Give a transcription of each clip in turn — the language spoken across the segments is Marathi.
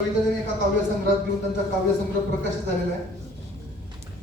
कविता त्यांनी एका काव्यसंग्रहात घेऊन त्यांचा काव्यसंग्रह प्रकाशित झालेला आहे.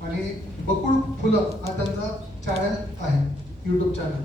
आणि बकुळ फुलं हा त्यांचा चॅनल आहे युट्यूब चॅनल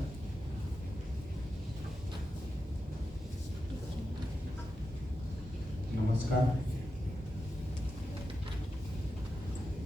नमस्कार.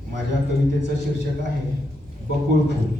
माझ्या कवितेचं शीर्षक आहे बकुळ फुल.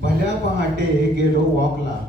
भल्या पहाटे गेलो वॉकला.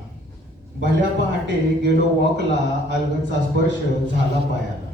भल्या पहाटे गेलो वॉकला अलगदचा स्पर्श झाला पायाला.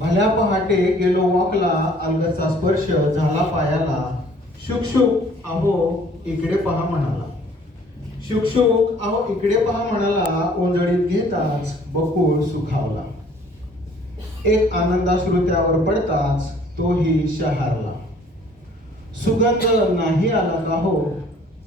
भल्या पहाटे गेलो वॉकला अलगदचा स्पर्श झाला पायाला. शुकशुक अहो इकडे पहा म्हणाला. शुकशुक अहो इकडे पहा म्हणाला ओंजळीत घेताच बकुळ सुखावला. एक आनंदाश्रू त्यावर पडताच तोही शहारला. सुगंध नाही आला का हो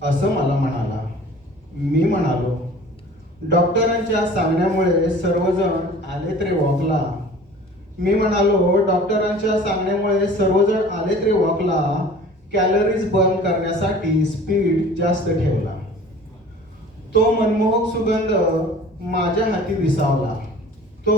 असं मला म्हणाला. मी म्हणालो डॉक्टरांच्या सांगण्यामुळे सर्वजण आलेत रे वॉकला. मी म्हणालो डॉक्टरांच्या सांगण्यामुळे सर्वजण आलेत रे वॉकला. कॅलरीज बर्न करण्यासाठी स्पीड जास्त ठेवला. तो मनमोहक सुगंध माझ्या हाती विसावला. तो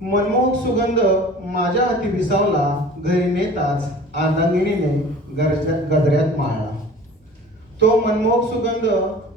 मनमोहक सुगंध माझ्या हाती विसावला घरी नेताच अर्धांगिनीने गरजा गजऱ्यात माळला. तो मनमोहक सुगंध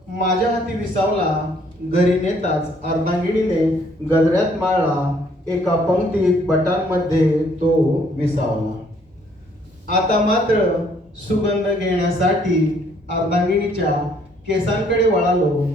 माझ्या हाती विसावला घरी नेताच अर्धांगिणीने गजऱ्यात माळला. एका पंक्तीत बटांमध्ये तो विसावला. आता मात्र सुगंध घेण्यासाठी अर्धांगिणीच्या केसांकडे वळालो.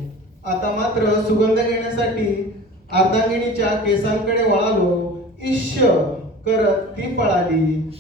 आता मात्र सुगंध घेण्यासाठी अर्धांगिणीच्या केसांकडे वळालो. इश्य करत ती पळाली.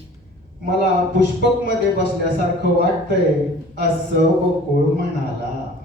मला पुष्पकमध्ये बसल्यासारखं वाटतंय असं गोकुळ म्हणाला.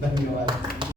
धन्यवाद.